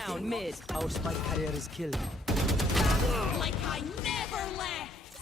down mid. Our spike carrier is killed. Like I never left.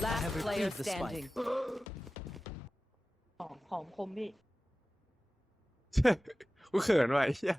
Last have player retrieved the spike. standing. หอมหอมคมพี่ กูเขินว่ะไอ้เหี้ย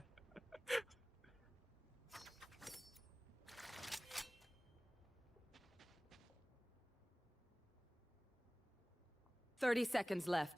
30 seconds left.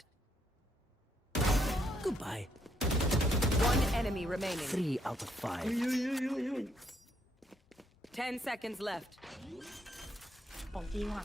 Goodbye. One enemy remaining. Three out of five. 10 seconds left. ของจริงว่ะ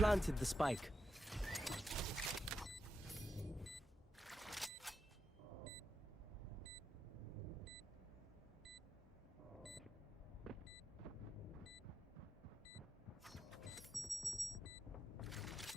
Planted the spike.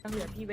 ต้องเหลือพี่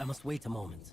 I must wait a moment.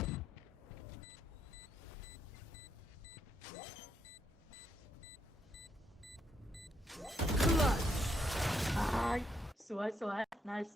สวยสวย nice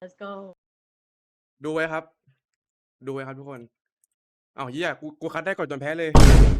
let's go ดูไว้ครับ ดูไว้ครับทุกคนอ้าวเหี้ย กู กูคัดได้ก่อนจนแพ้เลย